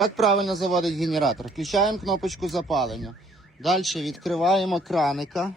Як правильно заводить генератор? Включаємо кнопочку запалення. Далі відкриваємо краника.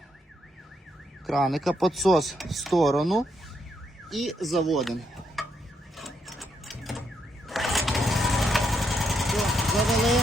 Краника, підсос в сторону і заводимо. Все, завели.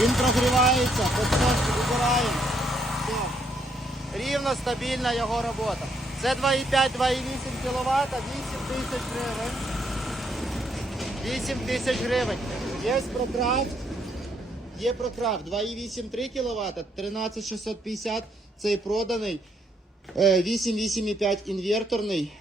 Він прогрівається, підсос вибираємо. Все. Рівно, стабільна його робота. Це 2,5-2,8 кВт, 8 тисяч гривень. 8 тисяч гривень. Є прокрафт. Є прокрафт 2,8 3 кВт, 13650 цей проданий. Е, 8,8,5 інверторний.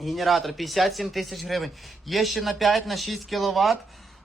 Генератор 57 тисяч гривень. Є ще на 5 на 6 кВт.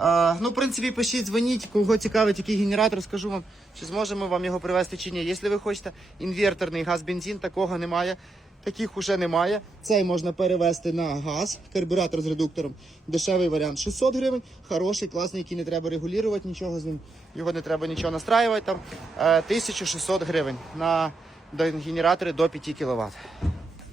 Е, ну, в принципі, пишіть, дзвоніть, кого цікавить, який генератор, скажу вам, чи зможемо вам його привезти чи ні. Якщо ви хочете інверторний газ-бензин, такого немає. Таких уже немає. Цей можна перевести на газ, карбюратор з редуктором. Дешевий варіант 600 гривень. Хороший, класний, який не треба регулювати нічого з ним. Його не треба нічого настраювати. Там е, 1600 гривень на генератори до 5 кВт.